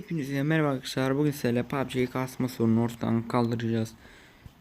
Hepinize merhaba arkadaşlar. Bugün sizlerle PUBG'yi kasma sorununu ortadan kaldıracağız.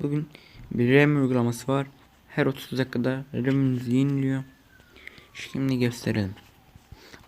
Bugün bir RAM uygulaması var. Her 30 dakikada RAM'inizi yeniliyor. Şimdi gösterelim.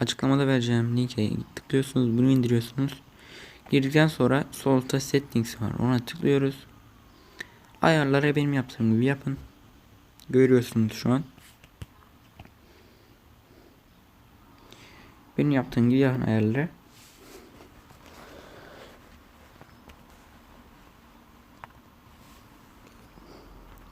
Açıklamada vereceğim linke tıklıyorsunuz. Bunu indiriyorsunuz. Girdikten sonra solta settings var. Ona tıklıyoruz. Ayarlara benim yaptığım gibi yapın. Görüyorsunuz şu an. Benim yaptığım gibi yapın ayarları.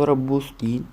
Sonra boost deyin.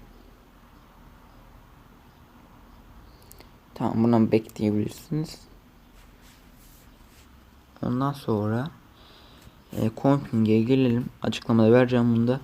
Tamam bundan bekleyebilirsiniz. Ondan sonra e, Config'e gelelim. Açıklamada vereceğim bunda.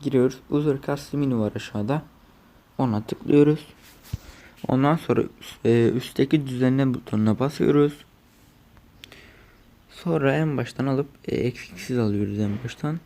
Giriyoruz. User custom menü var aşağıda. Ona tıklıyoruz. Ondan sonra e, üstteki düzenle butonuna basıyoruz. Sonra en baştan alıp e, eksiksiz alıyoruz en baştan.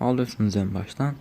Alıyorsunuz en baştan.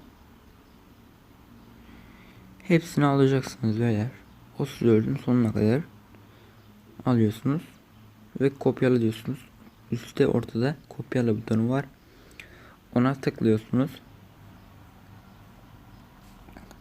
Hepsini alacaksınız beyler. 34'ün sonuna kadar alıyorsunuz ve kopyala diyorsunuz. Üstte ortada kopyala butonu var. Ona tıklıyorsunuz.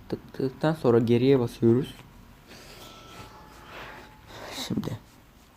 Tıkladıktan sonra geriye basıyoruz. Şimdi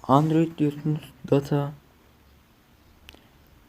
Android diyorsunuz. Data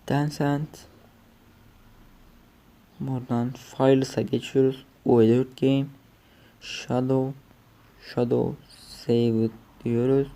Tencent Buradan Files'a geçiyoruz. U4 Game Shadow Shadow Save diyoruz.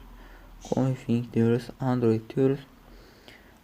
Config diyoruz. Android diyoruz.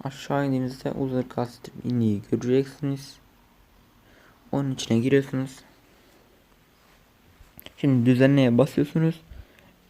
Aşağı indiğinizde user custom iniyi göreceksiniz. Onun içine giriyorsunuz. Şimdi düzenleye basıyorsunuz.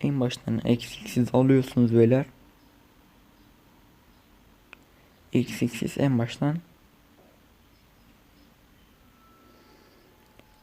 En baştan eksiksiz alıyorsunuz beyler. Eksiksiz en baştan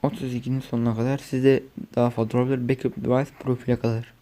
32'nin sonuna kadar size daha fazla olabilir. Backup device profile kadar.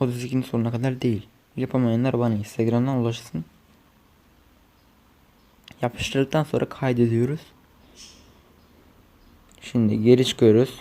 32'nin sonuna kadar değil. Yapamayanlar bana Instagram'dan ulaşsın. Yapıştırdıktan sonra kaydediyoruz. Şimdi geri çıkıyoruz.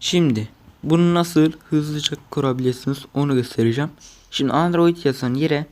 Şimdi bunu nasıl hızlıca kurabilirsiniz onu göstereceğim. Şimdi Android yazan yere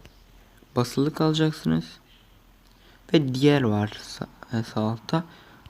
basılı kalacaksınız. Ve diğer var sağ, sağ altta.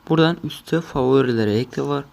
Buradan üstte favorilere ekle var.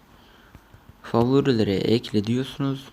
Favorilere ekle diyorsunuz.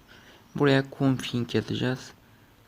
Buraya config yazacağız.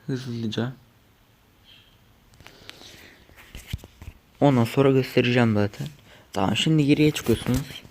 Hızlıca. Ondan sonra göstereceğim zaten. Tamam şimdi geriye çıkıyorsunuz.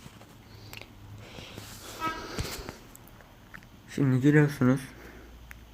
Şimdi giriyorsunuz.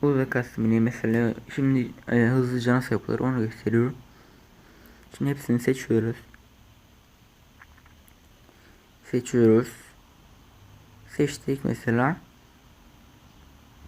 Bu ve kasmini mesela şimdi e, hızlıca nasıl yapılır onu gösteriyorum. Şimdi hepsini seçiyoruz. Seçiyoruz. Seçtik mesela.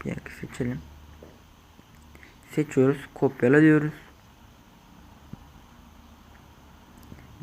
Bir dakika seçelim. Seçiyoruz. Kopyala diyoruz.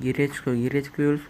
Geriye çıkıyor. Geriye tıklıyoruz.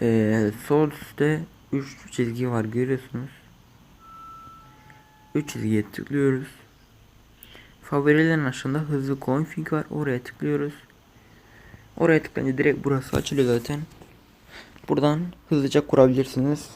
Ee, sol üstte 3 çizgi var görüyorsunuz. 3 çizgiye tıklıyoruz. Favorilerin aşağında hızlı config var. Oraya tıklıyoruz. Oraya tıklayınca direkt burası açılıyor zaten. Buradan hızlıca kurabilirsiniz.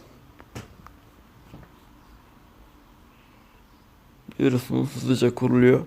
Görüyorsunuz hızlıca kuruluyor.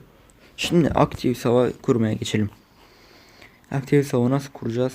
Şimdi aktif sava kurmaya geçelim. Aktif sava nasıl kuracağız?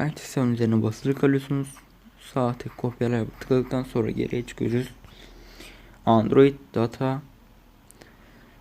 Aktif savanın üzerine basılı kalıyorsunuz. Sağ tık kopyala tıkladıktan sonra geriye çıkıyoruz. Android data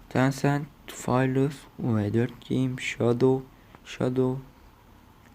Tencent Files V4 Game Shadow Shadow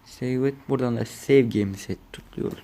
Save it. Buradan da Save Games'e tıklıyoruz.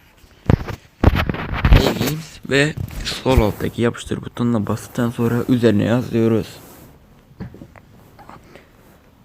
Save Games ve sol alttaki yapıştır butonuna bastıktan sonra üzerine yazıyoruz.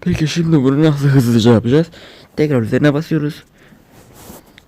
Peki şimdi bunu nasıl hızlıca yapacağız? Tekrar üzerine basıyoruz.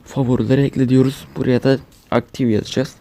Favorileri ekle diyoruz. Buraya da aktif yazacağız.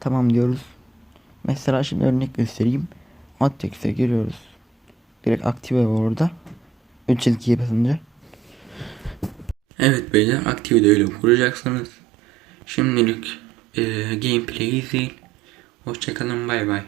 Tamam diyoruz. Mesela şimdi örnek göstereyim. Alt text'e giriyoruz. Direkt aktive var orada. 3 çizgiye basınca. Evet beyler aktive de öyle kuracaksınız. Şimdilik e, gameplay izleyin. Hoşçakalın bay bay.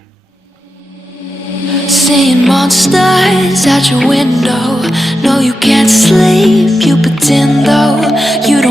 Seeing monsters out your window. No, you can't sleep. You pretend though you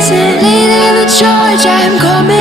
presently the charge I'm coming